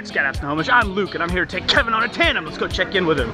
morning. We're here at Skydive Snohomish. I'm Luke and I'm here to take Kevin on a tandem. Let's go check in with him.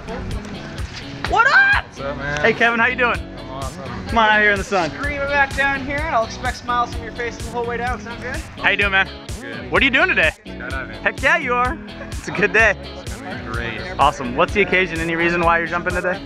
What up? What's up, man? Hey Kevin, how you doing? I'm awesome. Come on out here in the sun. Screaming back down here, and I'll expect smiles from your face the whole way down. Sound good? How you doing, man? Good. What are you doing today? Skydiving. Heck yeah, you are. It's a good day. It's great. Awesome. What's the occasion? Any reason why you're jumping today?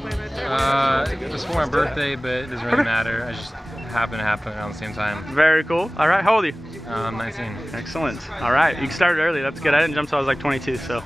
Uh, it was for my birthday, but it doesn't really matter. I just happened to happen around the same time. Very cool. All right, how old are you? Um, 19. Excellent. All right, you started early. That's good. I didn't jump till I was like 22, so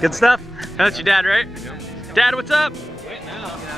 good stuff. That's your dad, right? Dad, what's up?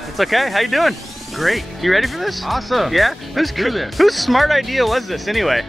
It's okay. How you doing? Great. You ready for this? Awesome. Yeah. Who's do this. whose smart idea was this anyway?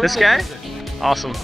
This guy? Awesome.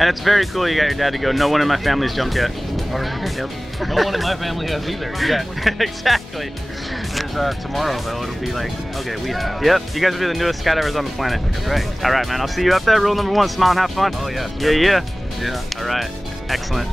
And it's very cool you got your dad to go. No one in my family's jumped yet. Alright. Yep. No one in my family has either. Yeah. exactly. There's uh, tomorrow though. It'll be like, okay, we have. Yep. You guys will be the newest skydivers on the planet. That's right. All right, man. I'll see you up there. Rule number one: smile and have fun. Oh yeah. Yeah, yeah. Yeah. All right. Excellent.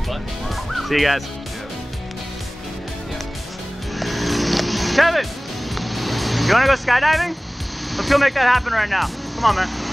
See you guys. Kevin, you want to go skydiving? Let's go make that happen right now. Come on, man.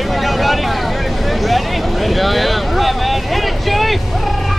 Yeah, I am. Alright,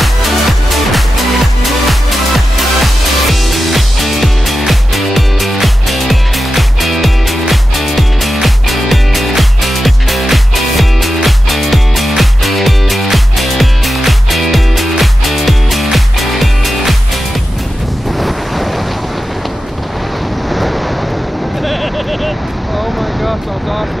off, so it's awesome.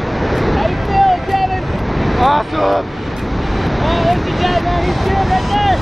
How you feeling, Kevin? Awesome! Oh, there's your dad, man. He's good right there.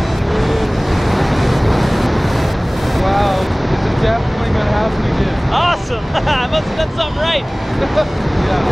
Wow, this is definitely gonna have to be. Awesome. I must have done something right. yeah.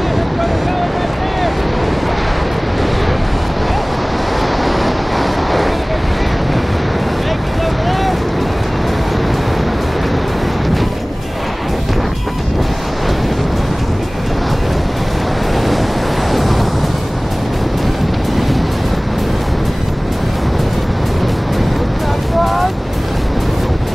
There's brother Kevin right there.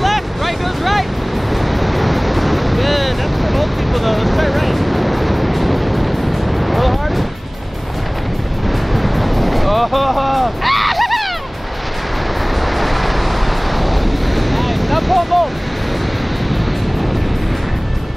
Left, left. Right goes right. Good. That's for old people though. Let's try right. A little harder. Oh, Nice. Now pull both.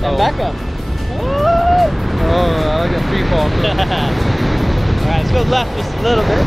And Oh. back up. oh, I like a free fall. All right, let's go left just a little bit.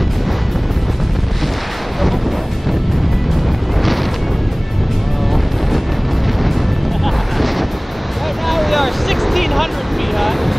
1,500 feet high.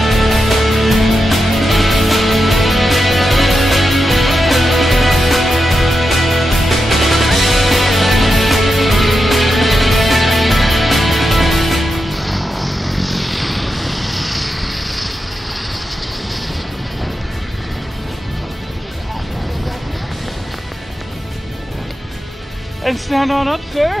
And stand on up, sir.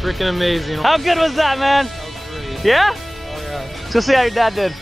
Freaking amazing. How good was that, man? That was great. Yeah? Oh yeah. Let's go see how your dad did.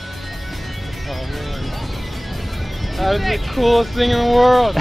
Oh man. That is the coolest thing in the world.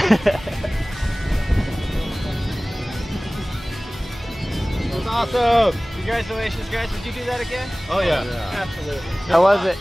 That's awesome. Congratulations, guys. Would you do that again? Oh yeah. Absolutely. How was it?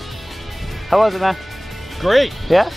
How was it, man? Great. Yeah?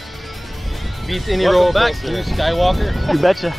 Beats any Welcome roller back, coaster. Luke Skywalker. You betcha.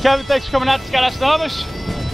Kevin, thanks for coming out to Skydive Snohomish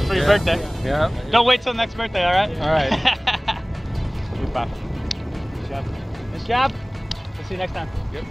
for your Yeah. birthday. Yeah. Don't wait till next birthday, all right? All right. Goodbye. Good job. Good job. We'll see you next time. Yep.